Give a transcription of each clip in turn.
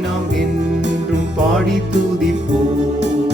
நாம் என்றும் பாடி துதிப்போம்.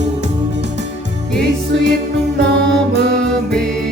இயேசு என்னும் நாமமே.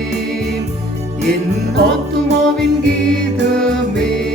என் ஆத்துமாவின் கீதமே.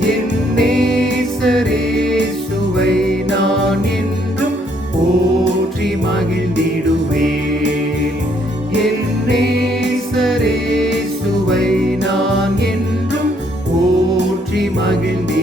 என் நேசரேசுவை நான் என்றும் போற்றி மகிழ்ந்திடுவேன். என் நேசரேசுவை நான் என்றும் போற்றி மகிழ்ந்திடுவேன்.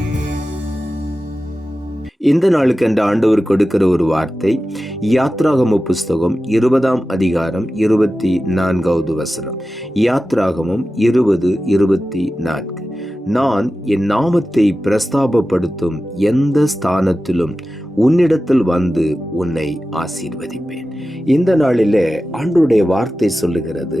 இந்த நாளுக்கு அந்த ஆண்டவர் கொடுக்கிற ஒரு வார்த்தை யாத்ராகம புஸ்தகம் இருபதாம் அதிகாரம் இருபத்தி நான்காவது வசனம். யாத்ராகமம் இருபது இருபத்தி நான்கு. நான் என் நாமத்தை பிரஸ்தாபப்படுத்தும் எந்த ஸ்தானத்திலும் உன்னிடத்தில் வந்து உன்னை ஆசீர்வதிப்பேன். இந்த நாளிலே அன்றுடைய வார்த்தை சொல்லுகிறது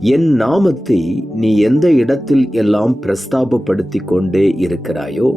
என் நாமத்தை நீ எந்த இடத்தில் எல்லாம் பிரஸ்தாபப்படுத்தி கொண்டே இருக்கிறாயோ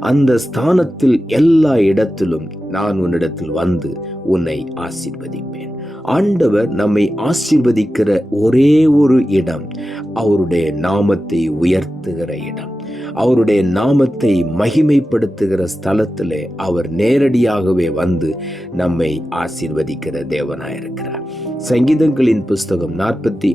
அந்த ஸ்தானத்தில் எல்லா இடத்திலும் நான் உன்னிடத்தில் வந்து உன்னை ஆசீர்வதிப்பேன். ஆண்டவர் நம்மை ஆசீர்வதிக்கிற ஒரே ஒரு இடம் அவருடைய நாமத்தை உயர்த்துகிற இடம். அவருடைய நாமத்தை மகிமைப்படுத்துகிற ஸ்தலத்திலே அவர் நேரடியாகவே வந்து நம்மை ஆசீர்வதிக்கிற தேவனாயிருக்கிறார். சங்கீதங்களின் புஸ்தகம் நாற்பத்தி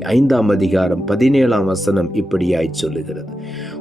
ஐந்தாம் அதிகாரம் பதினேழாம் வசனம் இப்படியாய் சொல்லுகிறது.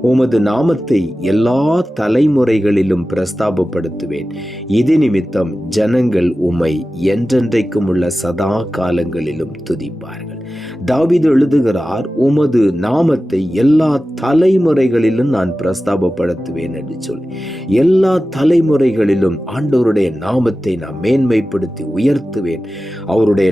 உமது நாமத்தை எல்லா தலைமுறைகளிலும் பிரஸ்தாபப்படுத்துவேன். இது நிமித்தம் ஜனங்கள் உம்மை என்றென்றைக்கும் உள்ள சதா காலங்களிலும் துதிப்பார்கள். தாவீது எழுதுகிறார் உமது நாமத்தை எல்லா தலைமுறைகளிலும் நான் பிரஸ்தாபப்படுத்துவேன் என்று சொல்லி. எல்லா தலைமுறைகளிலும் ஆண்டவருடைய நாமத்தை நான் மேன்மைப்படுத்தி உயர்த்துவேன். அவருடைய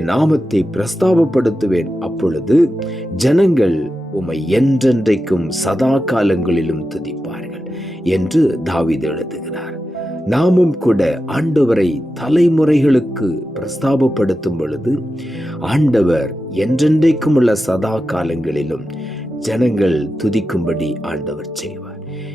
நாமத்தை பிரஸ்தாபப்படுத்துவேன். அப்பொழுது ஜனங்கள் உம்மை என்றென்றைக்கும் சதா காலங்களிலும் துதிப்பார்கள் என்று தாவீது எழுதுகிறார். நாமும் கூட ஆண்டவரை தலைமுறைகளுக்கு பிரஸ்தாபப்படுத்தும் பொழுது ஆண்டவர் என்றென்றைக்கும் உள்ள சதா காலங்களிலும் ஜனங்கள் துதிக்கும்படி ஆண்டவர் செய்யும்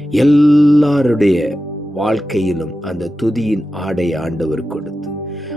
எல்லாருடைய வாழ்க்கையிலும் அந்த துதியின் ஆடை ஆண்டவர் கொடுத்து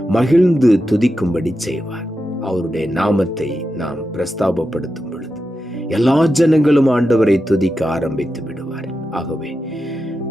மகிழ்ந்து துதிக்கும்படி செய்வார். அவருடைய நாமத்தை நாம் பிரஸ்தாபப்படுத்தும் பொழுது எல்லா ஜனங்களும் ஆண்டவரை துதிக்க ஆரம்பித்து விடுவார். ஆகவே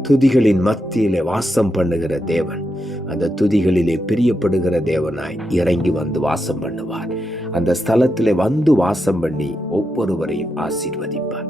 துதிகளின் மத்தியிலே வாசம் பண்ணுகிற தேவன் அந்த துதிகளிலே பிரியப்படுகிற தேவனாய் இறங்கி வந்து வாசம் பண்ணுவார். அந்த ஸ்தலத்திலே வந்து வாசம் பண்ணி ஒவ்வொருவரையும் ஆசீர்வதிப்பார்.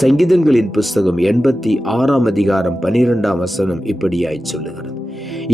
சங்கீதங்களின் புஸ்தகம் எண்பத்தி ஆறாம் அதிகாரம் பனிரெண்டாம் வசனம் இப்படியாய் சொல்லுகிறது.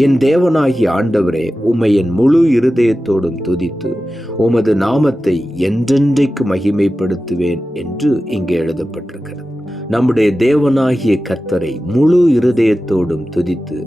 என் தேவனாகிய ஆண்டவரே உம்மை என் முழு இருதயத்தோடும் துதித்து உமது நாமத்தை என்றென்றைக்கு மகிமைப்படுத்துவேன் என்று இங்கே எழுதப்பட்டிருக்கிறது. நம்முடைய தேவனாகிய கர்த்தரை முழு இருதயத்தோடும் துதித்து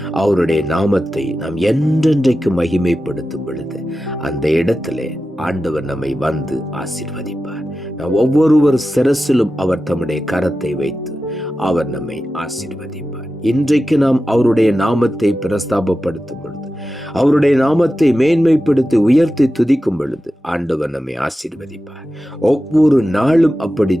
அவருடைய நாமத்தை நாம் என்றென்றைக்கு மகிமைப்படுத்தும் பொழுது அந்த இடத்திலே ஆண்டவர் நம்மை வந்து ஆசிர்வதிப்பார். ஒவ்வொருவர் சிரசிலும் அவர் தம்முடைய கரத்தை வைத்து அவர் நம்மை ஆசீர்வதிப்பார். இன்றைக்கு நாம் அவருடைய நாமத்தை பிரஸ்தாபப்படுத்தும் பொழுது அவருடைய நாமத்தை மேன்மைப்படுத்தி உயர்த்தி துதிக்கும் பொழுது ஆண்டவர் நம்மை ஆசீர்வதிப்பார். ஒவ்வொரு நாளும் அப்படி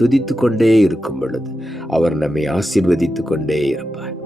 துதித்து கொண்டே இருக்கும் பொழுது அவர் நம்மை ஆசீர்வதித்து கொண்டே இருப்பார்.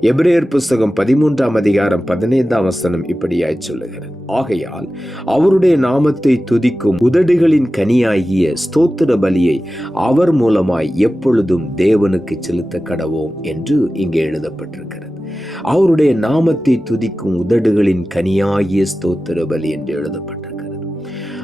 எபிரேயர் புஸ்தகம் பதிமூன்றாம் அதிகாரம் பதினைந்தாம் வசனம் இப்படியாய் சொல்லுகிறது. ஆகையால் அவருடைய நாமத்தை துதிக்கும் உதடுகளின் கனியாகிய ஸ்தோத்திர பலியை அவர் மூலமாய் எப்பொழுதும் தேவனுக்கு செலுத்த கடவோம் என்று இங்கே எழுதப்பட்டிருக்கிறது. அவருடைய நாமத்தை துதிக்கும் உதடுகளின் கனியாகிய ஸ்தோத்திர பலி என்று எழுதப்பட்டிருக்கிறது.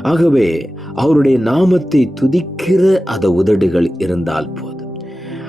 ஆகவே அவருடைய நாமத்தை துதிக்கிற அந்த உதடுகள் இருந்தால் போதும்.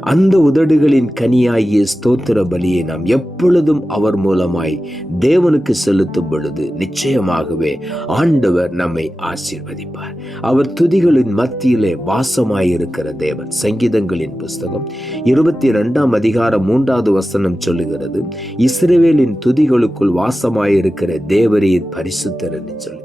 அந்த உதடுகளின் கனியாகிய ஸ்தோத்திர பலியை நாம் எப்பொழுதும் அவர் மூலமாய் தேவனுக்கு செலுத்தும் பொழுது நிச்சயமாகவே ஆண்டவர் நம்மை ஆசீர்வதிப்பார். அவர் துதிகளின் மத்தியிலே வாசமாயிருக்கிற தேவன். சங்கீதங்களின் புஸ்தகம் இருபத்தி ரெண்டாம் அதிகாரம் மூன்றாவது வசனம் சொல்லுகிறது இஸ்ரேவேலின் துதிகளுக்குள் வாசமாயிருக்கிற தேவரீர் பரிசுத்தர் என்று சொல்லி.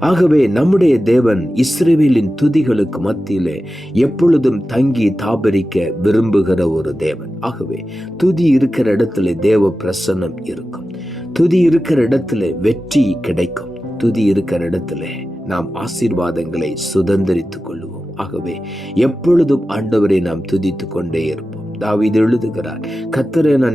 ஆகவே நம்முடைய தேவன் இஸ்ரேவேலின் துதிகளுக்கு மத்தியிலே எப்பொழுதும் தங்கி தாபரிக்க விரும்புகிற ஒரு தேவன். ஆகவே துதி இருக்கிற இடத்துல தேவ பிரசன்னம் இருக்கும். துதி இருக்கிற இடத்துல வெற்றி கிடைக்கும். துதி இருக்கிற இடத்துல நாம் ஆசீர்வாதங்களை சுதந்திரித்துக் கொள்வோம் ஆகவே எப்பொழுதும் ஆண்டவரை நாம் துதித்து கொண்டே இருப்போம். தாவீது எழுதுகிறார் கத்தரை நான்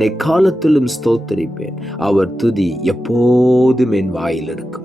எக்காலத்திலும் ஸ்தோத்தரிப்பேன். அவர் துதி எப்போதும் என் வாயில் இருக்கும்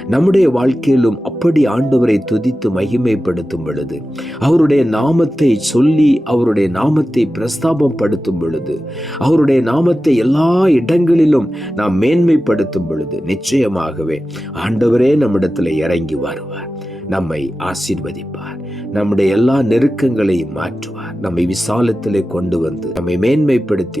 நம்முடைய வாழ்க்கையிலும் அப்படி ஆண்டவரை துதித்து மகிமைப்படுத்தும் பொழுது அவருடைய நாமத்தை சொல்லி அவருடைய நாமத்தை பிரஸ்தாபம் படுத்தும் பொழுது அவருடைய நாமத்தை எல்லா இடங்களிலும் நாம் மேன்மைப்படுத்தும் பொழுது நிச்சயமாகவே ஆண்டவரே நம்மிடத்தில் இறங்கி வருவார் நம்மை ஆசீர்வதிப்பார் நம்முடைய எல்லா நெருக்கங்களையும் மாற்றுவார் நம்மை விசாலத்திலே கொண்டு வந்து நம்மை மேன்மைப்படுத்தி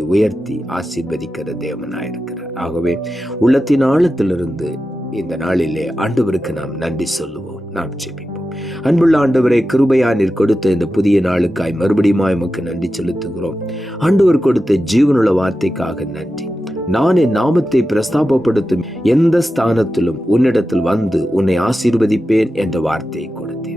உயர்த்தி ஆசீர்வதிக்கிற தேவனாயிருக்கிறார். ஆகவே உள்ளத்தின் ஆழத்திலிருந்து இந்த நாளிலே ஆண்டவருக்கு நாம் நன்றி சொல்லுவோம். நாம் ஜெபிப்போம். அன்புள்ள ஆண்டவரை கிருபையா நீர் கொடுத்த இந்த புதிய நாளுக்காய் மறுபடியும் உமக்கு நன்றி செலுத்துகிறோம். ஆண்டவர் கொடுத்த ஜீவனுள்ள வார்த்தைக்காக நன்றி. நான் என் நாமத்தை பிரஸ்தாபப்படுத்தும் எந்த ஸ்தானத்திலும் உன்னிடத்தில் வந்து உன்னை ஆசீர்வதிப்பேன் என்ற வார்த்தையை கொடுத்தேன்.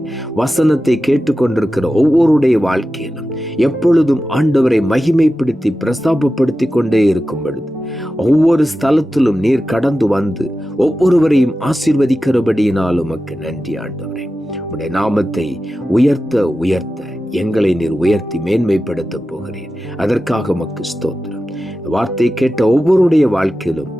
வசனத்தை கேட்டுக்கொண்டிருக்கிற ஒவ்வொருடைய வாழ்க்கையிலும் எப்பொழுதும் ஆண்டவரை மகிமைப்படுத்தி பிரஸ்தாபப்படுத்தி கொண்டே இருக்கும் பொழுது ஒவ்வொரு ஸ்தலத்திலும் நீர் கடந்து வந்து ஒவ்வொருவரையும் ஆசீர்வதிக்கிறபடியினால் உமக்கு நன்றி ஆண்டவரே. உடைய நாமத்தை உயர்த்த உயர்த்த எங்களை நீர் உயர்த்தி மேன்மைப்படுத்த போகிறேன் அதற்காக உமக்கு ஸ்தோத்திரம். வார்த்தை கேட்ட ஒவ்வொருடைய வாழ்க்கையிலும்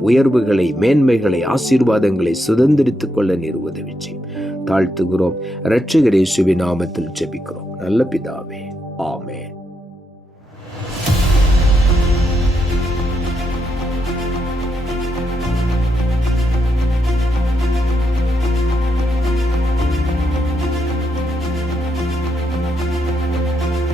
உயர்வுகளை மேன்மைகளை ஆசீர்வாதங்களை சுதந்திரித்துக் கொள்ள நீர் உதவி செய்யும். தாழ்த்துகிறோம். இரட்சகரேசுவின் நாமத்தில் ஜெபிக்கிறோம். நல்ல பிதாவே. ஆமேன்.